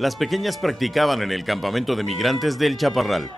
las pequeñas practicaban en el campamento de migrantes del Chaparral.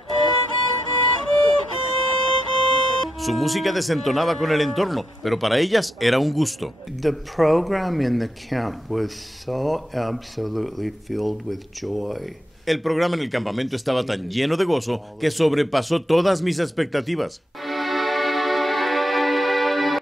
Su música desentonaba con el entorno, pero para ellas era un gusto. The program in the camp was so absolutely filled with joy. El programa en el campamento estaba tan lleno de gozo que sobrepasó todas mis expectativas.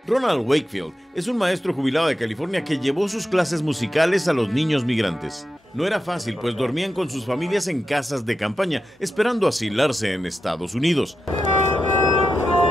Ronald Wakefield es un maestro jubilado de California que llevó sus clases musicales a los niños migrantes. No era fácil, pues dormían con sus familias en casas de campaña, esperando asilarse en Estados Unidos.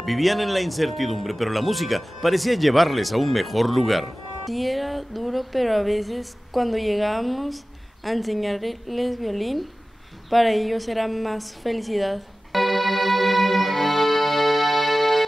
Vivían en la incertidumbre, pero la música parecía llevarles a un mejor lugar. Sí era duro, pero a veces cuando llegábamos a enseñarles violín, para ellos era más felicidad.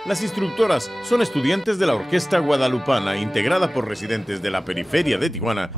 Las instructoras son estudiantes de la Orquesta Guadalupana, integrada por residentes de la periferia de Tijuana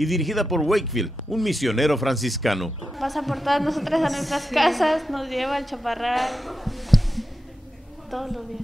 y dirigida por Wakefield, un misionero franciscano. Pasa por todas nosotras a nuestras casas, nos lleva al chaparral todos los días.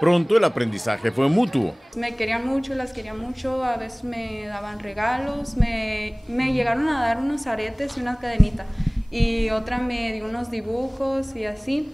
Pronto el aprendizaje fue mutuo. Me querían mucho, las quería mucho, a veces me daban regalos, me, me llegaron a dar unos aretes y una cadenita y otra me dio unos dibujos y así.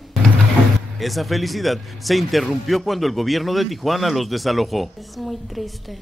Esa felicidad se interrumpió cuando el gobierno de Tijuana los desalojó. Es muy triste.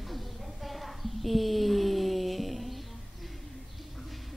Y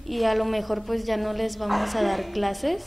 y a lo mejor pues ya no les vamos a dar clases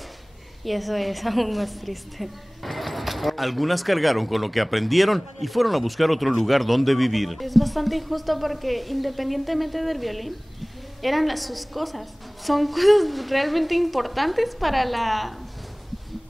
y eso es aún más triste. Algunas cargaron con lo que aprendieron y fueron a buscar otro lugar donde vivir. Es bastante injusto porque independientemente del violín, eran las, sus cosas. Son cosas realmente importantes para la,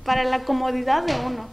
para la comodidad de uno.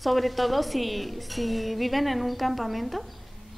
Sobre todo si, si viven en un campamento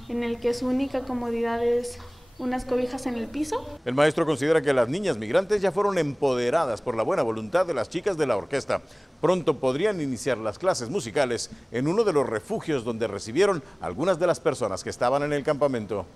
en el que su única comodidad es unas cobijas en el piso. El maestro considera que las niñas migrantes ya fueron empoderadas por la buena voluntad de las chicas de la orquesta. Pronto podrían iniciar las clases musicales en uno de los refugios donde recibieron algunas de las personas que estaban en el campamento.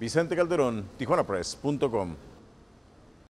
Vicente Calderón, tijuanapress.com.